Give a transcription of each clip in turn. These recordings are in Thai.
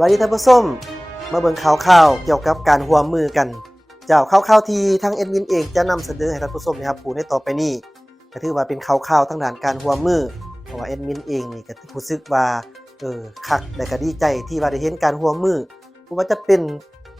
วัสดีท่านผู้ชมมาเบิ่งข่าวข่าวเกี่ยวกับการร่วมือกัน เจ้าข่าวข่าวที่ทางเอ็ดมินเองจะนำเสนอให้ท่านผู้ชมนะครับผู้ในต่อไปนี้ก็ถือว่าเป็นข่าวข่าวทางด้านการร่วมือเพราะว่าเอ็ดมินเองนี่ก็รู้สึกว่าเออคักและก็ดีใจที่ว่าได้เห็นการร่วมือบ่ว่าจะเป็น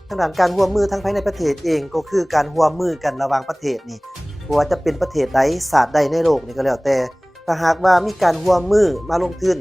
ทางด้านการร่วมือทั้งภายในประเทศเองก็คือการร่วมือกันระหว่างประเทศนี่บ่ว่าจะเป็นประเทศใดศาสตร์ใดในโลกนี่ก็แล้วแต่ถ้าหากว่ามีการร่วมมือมาลงทุน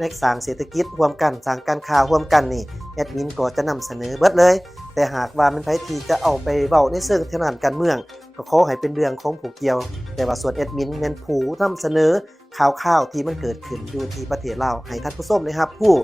ในสางเศรษฐกิจร่วมกันสางการค้าร่วมกันนี่แอดมินก็จะนำเสนอเบิดเลย แต่หากว่ามันไผทีจะเอาไปเว้าในเชิงทางด้านการเมือง ก็ขอให้เป็นเรื่องของผู้เกี่ยว แต่ว่าส่วนแอดมินแม่นผู้นำเสนอข่าวข่าวๆที่มันเกิดขึ้นอยู่ที่ประเทศลาวให้ท่านผู้ชมนะครับผู้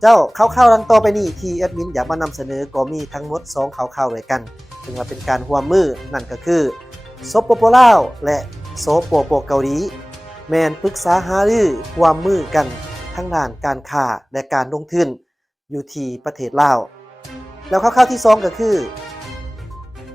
เจ้าข่าวข่าวๆดังต่อไปนี้ที่แอดมินอยากมานำเสนอก็มีทั้งหมด2ข่าวข่าวๆด้วยกันถึงว่าเป็นการร่วมมือนั่นก็คือซปโปลาวและโซโปโปเกาหลีแมนปรึกษาหารือความมือกัน ทั้งด้านการค้าและการลงทุนอยู่ที่ประเทศลาว แล้วข่าวๆที่2ก็คือ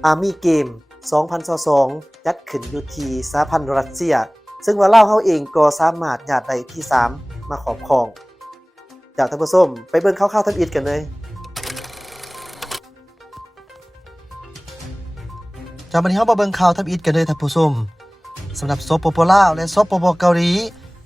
Army Game 2022จัดขึ้นอยู่ที่สหพันธ์รัสเซีย ซึ่งว่าเล่าเฮาเองก็สามารถญาติได้ที่ 3 มาขอบครอง จากท่านผู้ชมไปเบิ่งข่าวๆทันอิดกันเลยจากวันนี้เรามาเบิ่งข่าวทับอิดกันเลยท่านผู้ชมสำหรับซปโปลาวและซปโปเกาหลี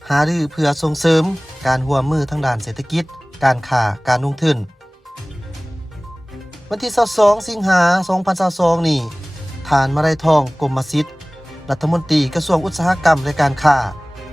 หารือเพื่อส่งเสริม การร่วมือทางด้านเศรษฐกิจ การค้าการลงทุนวันที่ 22 สิงหา 2022 นี่ฐานมาได้ทองกรมสิทธิ์รัฐมนตรีกระทรวงอุตสาหกรรมและการค้า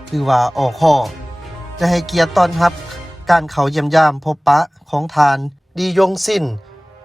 หรือว่าอคจะให้เกียรติต้อนรับ การเขาเยี่ยมยามพบปะของทานดียงสิน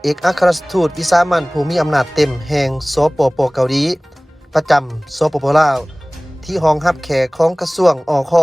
เอกอัครราชทูตวิสามันผู้มีอำนาจเต็มแห่งสปปเกาหลีประจำสปปลาว ที่ห้องรับแขกของกระทรวงอค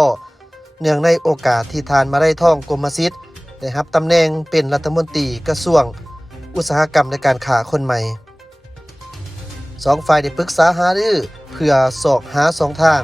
เนื่องในโอกาสที่ทานมาได้ท่องกรมสิทธิ์ได้รับตำแหน่งเป็นรัฐมนตรีกระทรวง อุตสาหกรรมและการค้าคนใหม่สองฝ่ายได้ปรึกษาหารือเพื่อสอกหาสองทาง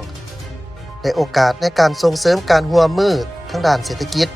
ได้โอกาสในการส่งเสริมการหัวมือทั้งด้านเศรษฐกิจ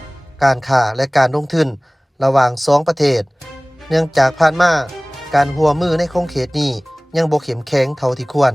การค้าและการลงทุนระหว่างสองประเทศ เนื่องจากผ่านมาการหัวมือในคงเขตนี้ยังบ่เข้มแข็งเท่าที่ควร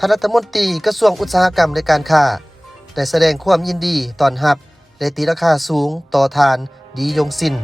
ท่านรัฐมนตรีกระทรวงอุตสาหกรรมและการค้าได้แสดงความยินดีตอนรับและตีราคาสูงต่อทานดียงสิน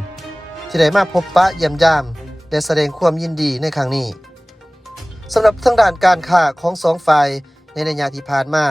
ที่ได้มาพบปะเยี่ยมยาม และแสดงความยินดีในครั้งนี้สำหรับทางด้านการค้าของสองฝ่ายในระยะที่ผ่านมา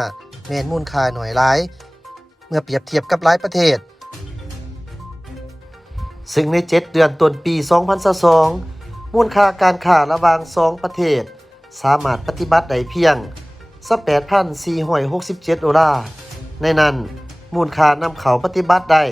แมนมูลค่าหน่อยหลาย เมื่อเปรียบเทียบกับหลายประเทศ ซึ่งใน 7 เดือนต้นปี 2022มูลค่าการค้าระหว่าง 2 ประเทศ สามารถปฏิบัติได้เพียง 28,467ดอลลาร์ ในนั้นมูลค่านำเข้าปฏิบัติได้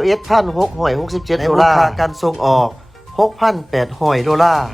21,667ดอลลาร์มูลค่าการส่งออก6,800ดอลลาร์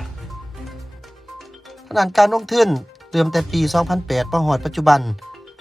ขนาดการลงทุนเริ่มแต่ปี 2008มาหอดปัจจุบัน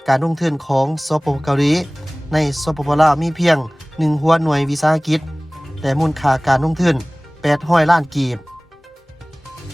การลงทุนของสปปเกาหลีในสปปลาวมีเพียง 1 หัวหน่วยวิสาหกิจ แต่มูลค่าการลงทุน800ล้านกีบ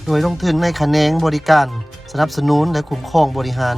โดยลงทุนในแขนงบริการ สนับสนุนและคุ้มครองบริหาร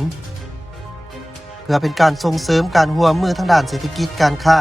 เพื่อเป็นการส่งเสริมการร่วมมือทางด้านเศรษฐกิจการค้า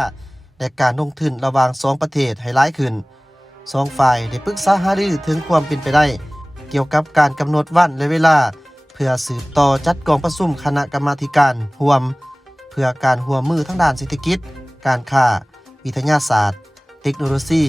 และการลงทุนระหว่างสองประเทศให้หลายขึ้นสองฝ่ายได้ปรึกษาหารือถึงความเป็นไปได้ เกี่ยวกับการกำหนดวันและเวลา เพื่อสืบต่อจัดกองประชุมคณะกรรมาการร่วม เพื่อการร่วมมือทางด้านเศรษฐกิจ การค้า วิทยาศาสตร์ เทคโนโลยี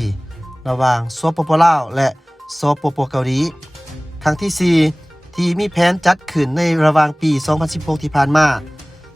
ระหว่างสปปลาวและสปปเกาหลีครั้งที่ 4 ที่มีแผนจัดขึ้นในระหว่างปี 2016 ที่ผ่านมา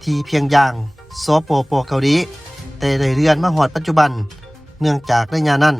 ที่เพียงอย่างสปโปเกาหลีแต่ได้เลื่อนมาหอดปัจจุบัน เนื่องจากในยานั้น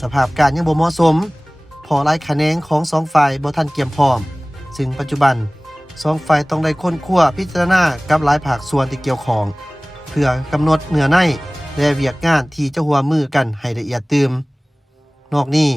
สภาพการยังบ่เหมาะสม พอหลายคะแนนของสองฝ่ายบ่ทันเกียมพร้อม ซึ่งปัจจุบันสองฝ่ายต้องได้ค้นคว้าพิจารณากับหลายภาคส่วนที่เกี่ยวของ เพื่อกำหนดเหนือในและเวียกงานที่จะหัวมือกันให้ละเอียดตื่มนอกนี้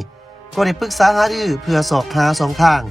ก็ได้ปรึกษาหารือเพื่อสอบหาสองทาง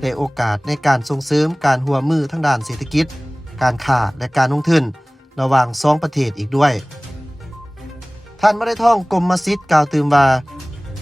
และโอกาสในการส่งเสริมการหัวมือทั้งด้านเศรษฐกิจ การค้าและการลงทุนระหว่างสองประเทศอีกด้วย ท่านไม่ได้ท่องกรมมสิทธิ์กล่าวตืมว่า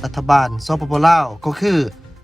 รัฐบาลสปปลาวก็คือ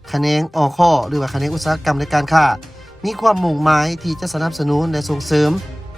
แขนงอคหรือว่าแขนงอุตสาหกรรมและการค้ามีความมุ่งหมายที่จะสนับสนุนและส่งเสริม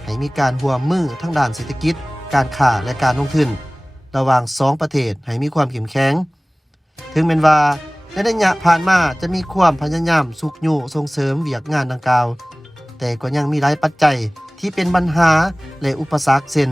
ให้มีการร่วมมือทั้งด้านเศรษฐกิจ การค้าและการลงทุน ระหว่างสองประเทศให้มีความเข้มแข็ง ถึงเป็นว่า ในระยะผ่านมาจะมีความพยายามสุกยู่ส่งเสริมเวียกงานดังกล่าว แต่ก็ยังมีหลายปัจจัยที่เป็นปัญหาและอุปสรรคเช่น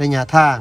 ระยะทาง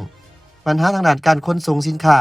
ปัญหาทางด้านการขนส่งสินค้า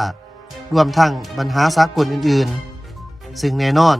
รวมทั้งปัญหาสากลอื่นๆ ซึ่งแน่นอน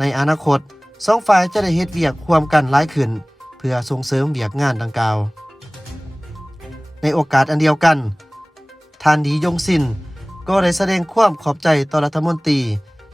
ในอนาคตสองฝ่ายจะได้เฮ็ดเวียกร่วมกันหลายขึ้น เพื่อส่งเสริมเวียกงานดังกล่าว ในโอกาสอันเดียวกันทานดียงสินก็ได้แสดงความขอบใจต่อรัฐมนตรี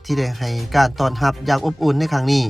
ที่ได้ให้การต้อนรับอย่างอบอุ่นในครั้งนี้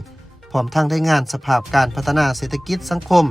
พร้อมทั้งได้งานสภาพการพัฒนาเศรษฐกิจสังคม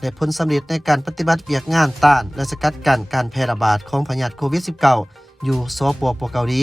และผลสำเร็จในการปฏิบัติเวียกงานต้าน และสกัดกั้นการแพร่ระบาดของพยาธิโควิด -19 อยู่สปปเกาหลี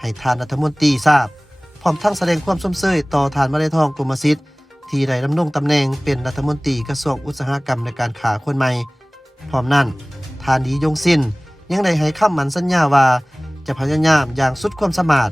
ให้ทานรัฐมนตรีทราบ พร้อมทั้งแสดงความสมเสยต่อทานมาเลทองกรมสิทธิ์ที่ได้ดำรงตำแหน่งเป็นรัฐมนตรีกระทรวงอุตสาหกรรมและการค้าคนใหม่ พร้อมนั้นทานดียงสิ้นยังได้ให้คำมันสัญญาว่าจะพยายามอย่างสุดความสามารถ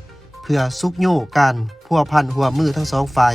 พื่อซุกยู่การพัวพันหัวมือทั้งสองฝ่าย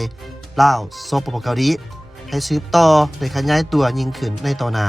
ลาวสปปเกาหลีให้สืบต่อและขยายตัวยิ่งขึ้นในต่อหน้า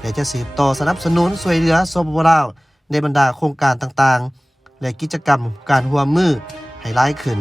และจะสืบต่อสนับสนุนช่วยเหลือสปปลาวในบรรดาโครงการต่างๆ และกิจกรรมการหัวมือให้ร้ายขึ้น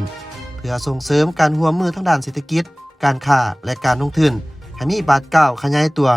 เพื่อส่งเสริมการหัวมือทั้งด้านเศรษฐกิจ การค้าและการลงทุนให้มีบาทเก้าวขยายตัว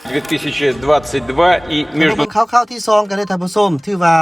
2022 и между между เข้าเข้าที่ซองกันได้ท่านผู้ชมถือว่า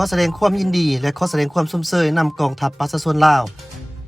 ขอแสดงความยินดี และขอแสดงความสุ่มเสยนำกองทัพประชาชนลาว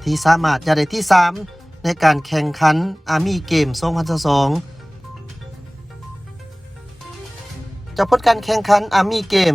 ที่สามารถยาได้ที่ 3 ในการแข่งขันอาร์มี่เกม 2022จะพดการแข่งขันอาร์มี่เกม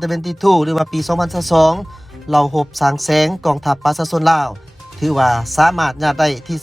2022หรือว่าปี 2022เราหบสางแสงกองทัพประชาชนลาว ถือว่าสามารถยาได้ที่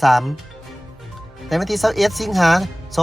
3 ในวันที่21สิงหา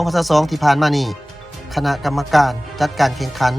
2022ที่ผ่านมานี้คณะกรรมการจัดการแข่งขัน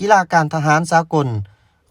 กีฬาการทหารสากล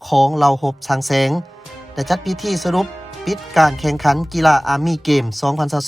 ของเหล่าหบทางแสง ได้จัดพิธีสรุปปิดการแข่งขันกีฬาอาร์มี่เกม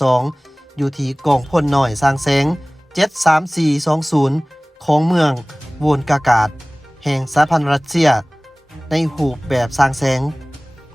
2022อยู่ที่กองพลหน่อยสร้างแสง 73420 ของเมืองโวนกากาศแห่งสหพันธ์รัสเซีย ในหูปแบบสร้างแสง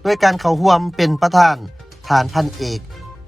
ด้วยการเข้าร่วมเป็นประธานฐานพันเอก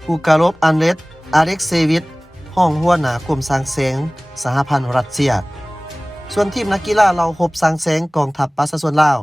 อูการบอันเลสอาเล็กเซวิชห้องหัวหน้ากลุ่มสร้างแสงสหพันธ์รัสเซีย ส่วนทีมนักกีฬาเราหบสร้างแสงกองทัพประชาชนลาว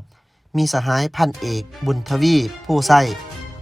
มีสหายพันเอก บุญทวีผู้ใส่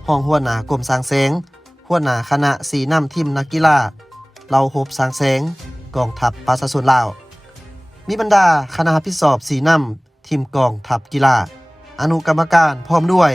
ห้องหัวหน้ากลุ่มสางแสง หัวหน้าคณะสีน้ำทีมนักกีฬาเราหบสางแสง กองทัพประชาชนลาว มีบรรดาคณะพิสอบสีน้ำทีมกองทัพกีฬา อนุกรรมการพร้อมด้วย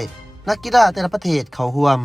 นักกีฬาแต่ละประเทศเขาร่วม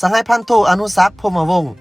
สหายพันโทอนุสักพรมวงศ์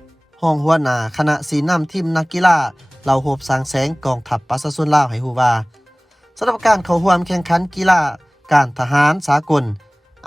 ห้องหัวหน้าคณะสีน้ำทีมนักกีฬาเหล่าโหบสางแสงกองทัพประชาชนลาวให้ฮู้ว่าสำหรับการเข้าร่วมแข่งขันกีฬา การทหารสากล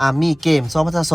อาร์มี่เกม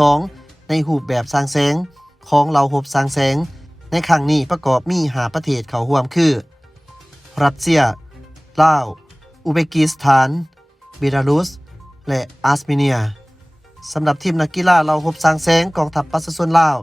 2022ในรูปแบบสร้างแสงของเหล่าหบสร้างแสง ในครั้งนี้ประกอบมีหาประเทศเขาร่วมคือ รัสเซีย ลาว อุเบกิสถาน เบลารุส และอาร์เมเนียสำหรับทีมนักกีฬาเหล่าหบสร้างแสงกองทัพประชาชนลาว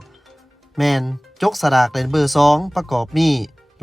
แมนจกสลากเลนเบอร์ 2 ประกอบมี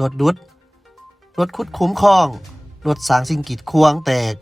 รถดุดรถคุดคุ้มครองรถสางสิงกีดควงแตก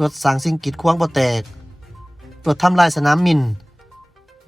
รถสางสิ่งกีดควางบ่แตกรถทำลายสนามมิน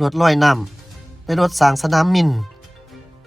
รถลอยน้ำและรถสางสนามมิน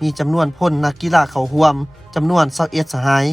มีจำนวนพลนักกีฬาเขาร่วมจำนวน21สหาย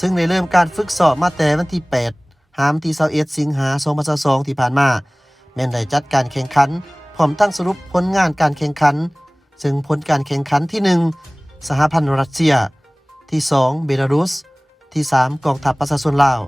ซึ่งได้เริ่มการฝึกสอบมาแต่วันที่ 8 หามที่21สิงหา2022ที่ผ่านมา แม่นได้จัดการแข่งขันพร้อมตั้งสรุปผลงานการแข่งขัน ซึ่งผลการแข่งขันที่ 1 สหพันธ์รัสเซีย ที่ 2 เบลารุส ที่ 3 กองทัพประชาชนลาว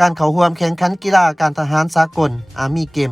การเข้าร่วมแข่งขันกีฬาการทหารสากลอาร์มี่เกม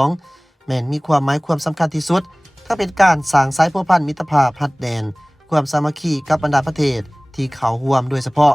2022แม่นมีความหมายความสำคัญที่สุด ถ้าเป็นการสร้างสายพัวพันมิตรภาพหัดแดน ความสามัคคีกับบรรดาประเทศที่เข้าร่วมโดยเฉพาะ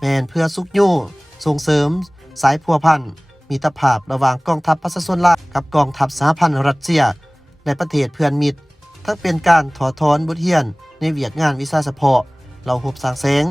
แม่นเพื่อสุกยู่ส่งเสริม สายพัวพันมิตรภาพระหว่างกองทัพประชาชนลาวกับกองทัพสหพันธ์รัสเซียและประเทศเพื่อนมิตร ทั้งเป็นการถอดถอนบทเรียนในเวียกงานวิชาเฉพาะ เราหบสร้างแสง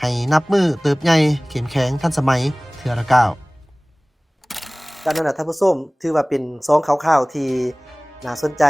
ให้นับมือเติบใหญ่เข้มแข็งทันสมัย เถื่อละก้าการนั้นนะท่านผู้ชมถือว่าเป็นซองข่าวๆที่น่าสนใจ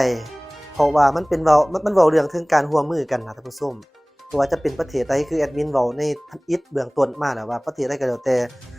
เพราะว่ามันเป็นเว้ามันเว้าเรื่องถึงการร่วมือกันนะท่านผู้ชมบ่ว่าจะเป็นประเทศใดคือแอดมินเว้าในทันอิดเบื้องต้นมาแล้วว่าประเทศใดก็แล้วแต่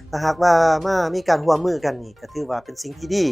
ถ้าหากว่ามามีการร่วมือกันนี่ก็ถือว่าเป็นสิ่งที่ดี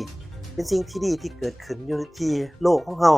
เป็นสิ่งที่ดีที่เกิดขึ้นอยู่ที่โลกของเฮา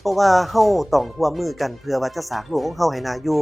เพราะว่าเฮาต้องร่วมือกันเพื่อว่าจะสร้างโลกของเฮาให้น่าอยู่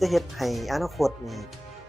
จะเฮ็ดให้อนาคตนี่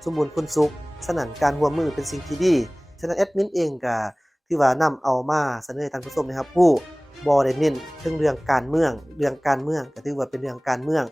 สมบูรณ์พูนสุข ฉะนั้นการร่วมือเป็นสิ่งที่ดี ฉะนั้นแอดมินเองก็ถือว่านำเอามาเสนอให้ท่านผู้ชมนะครับผู้บ่ได้เน้นถึงเรื่องการเมือง เรื่องการเมืองก็ถือว่าเป็นเรื่องการเมือง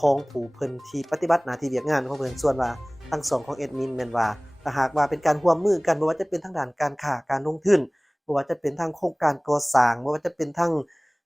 ของผู้เพิ่นที่ปฏิบัติหน้าที่เวียกงานของเพิ่นส่วนว่าทั้งสองของแอดมินแม่นว่าถ้าหากว่าเป็นการร่วมมือกันบ่ว่าจะเป็นทางด้านการค้าการลงทุนบ่ว่าจะเป็นทางโครงการก่อสร้างบ่ว่าจะเป็นทาง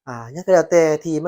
อ่าหยังก็แล้วแต่ที่